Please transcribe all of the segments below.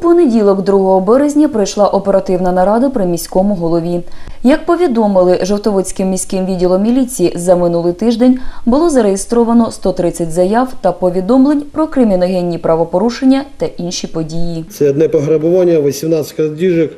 понеділок, 2 березня, пройшла оперативна нарада при міському голові. Як повідомили Жовтоводським міським відділом міліції, за минулий тиждень було зареєстровано 130 заяв та повідомлень про криміногенні правопорушення та інші події. Це одне пограбування, 18 крадіжок,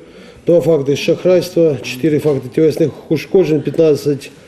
два факти шахрайства, 4 факти тілесних ушкоджень, 15 е,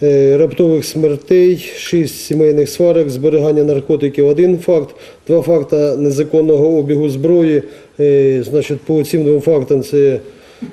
раптових смертей, 6 сімейних сварок, зберігання наркотиків, один факт, два факти незаконного обігу зброї. Е, Значить, по цим двом фактам це,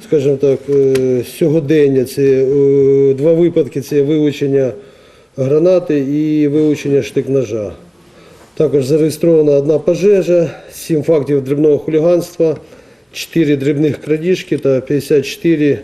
скажімо так, е, сьогодення, це е, два випадки, це вилучення гранати і вилучення штик-ножа. Також зареєстрована одна пожежа, 7 фактів дрібного хуліганства, 4 дрібних крадіжки та 54 е,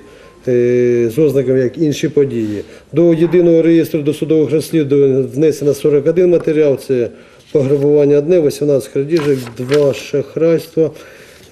з ознаками як інші події. До єдиного реєстру досудових розслідувань внесено 41 матеріал. Це пограбування одне, 18 крадіжок, 2 шахрайства,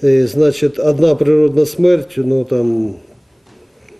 е, значить, одна природна смерть, ну там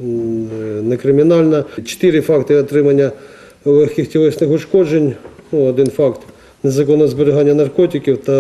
е, не кримінальна, 4 факти отримання легких тілесних ушкоджень, ну, один факт незаконного зберігання наркотиків та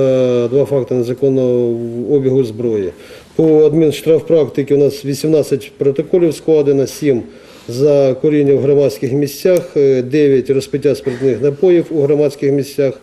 два факти незаконного обігу зброї. По адмінштрафпрактиці у нас 18 протоколів складено, 7 за коріння в громадських місцях, 9 розпиття спиртних напоїв у громадських місцях,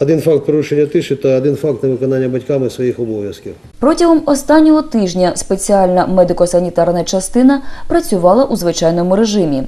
один факт порушення тиші та один факт невиконання батьками своїх обов'язків. Протягом останнього тижня спеціальна медико-санітарна частина працювала у звичайному режимі.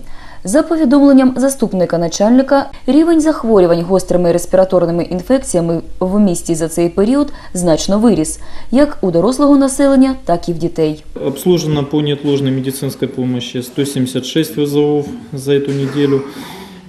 За повідомленням заступника начальника, рівень захворювань гострими респіраторними інфекціями в місті за цей період значно виріс, як у дорослого населення, так і в дітей. Обслужено по неотложной медицинской помощи 176 вызовов за эту неделю.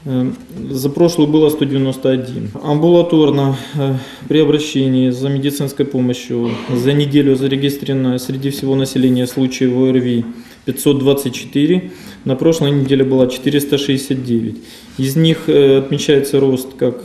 Э, За прошлую было 191. Амбулаторно э, при обращении за медицинской помощью за неделю зарегистрировано среди всего населения случаев ОРВИ 524. На прошлой неделе было 469. Из них э, отмечается рост как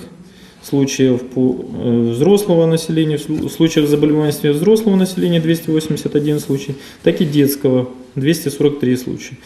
случаев по э, взрослого населения, слу- случаев заболеваемости взрослого населения 281 случай, так и детского 243 случая.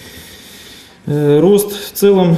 Э, Рост в целом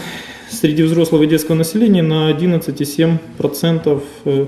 среди взрослого и детского населения на 11,7% э,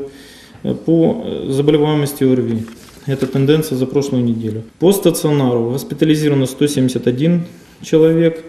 э, по э, заболеваемости ОРВИ. Это тенденция за прошлую неделю. По стационару госпитализировано 171 человек,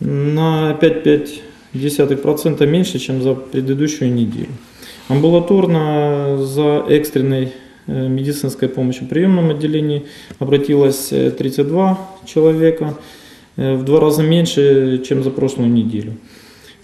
на 5,5% меньше, чем за предыдущую неделю. Амбулаторно за экстренной э, медицинской помощью в приемном отделении обратилось э, 32 человека, э, в два раза меньше, чем за прошлую неделю.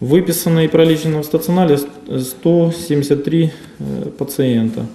Выписано и пролечено в стационаре с- 173 э, пациента.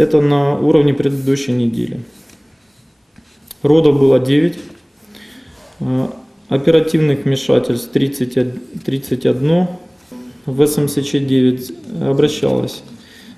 Это на уровне предыдущей недели. Родов было 9, э, оперативных вмешательств 31, 31 в СМСЧ 9 обращалось.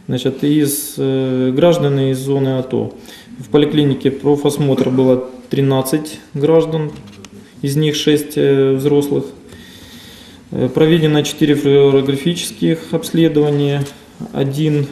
Значит, из э, граждан из зоны АТО. В поликлинике профосмотр было 13 граждан, из них 6 э, взрослых. Э, Проведено 4 флюорографических обследования, один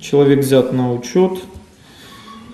человек взят на учет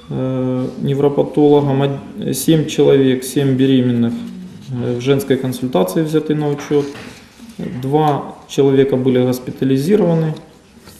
э, невропатологом, 7 человек, 7 беременных э, в женской консультации взяты на учет, два человека были госпитализированы,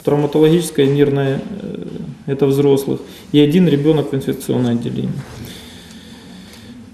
травматологическое и нервное, э, это взрослых, и один ребенок в инфекционное отделение.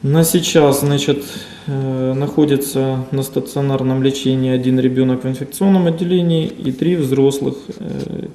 На сейчас, значит, находится на стационарном лечении один ребенок в инфекционном отделении и три взрослых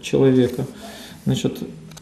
человека. Значит,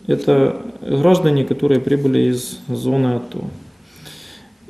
это граждане, которые прибыли из зоны АТО.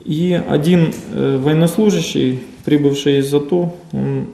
И один э, военнослужащий, прибывший из АТО, он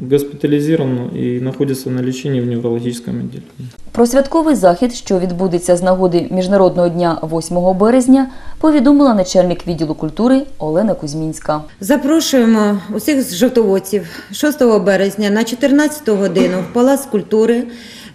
госпитализирован и находится на лечении в неврологическом отделении. Про святковий захід, що відбудеться з нагоди Міжнародного дня 8 березня, повідомила начальник відділу культури Олена Кузьмінська. Запрошуємо усіх жовтоводців 6 березня на 14 годину в Палац культури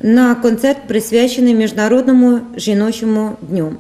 на концерт, присвячений Міжнародному жіночому дню.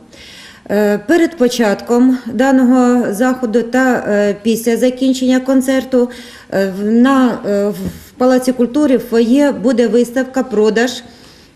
Е, Перед початком даного заходу та е, після закінчення концерту е, на, в Палаці культури в фоє буде виставка продаж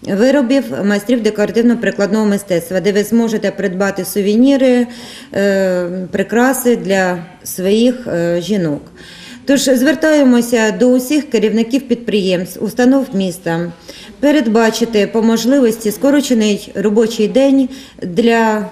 виробів майстрів декоративно-прикладного мистецтва, де ви зможете придбати сувеніри, прикраси для своїх жінок. Тож звертаємося до усіх керівників підприємств, установ міста, передбачити по можливості скорочений робочий день для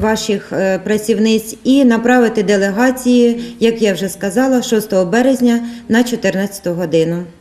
ваших е, працівниць і направити делегації, як я вже сказала, 6 березня на 14 годину.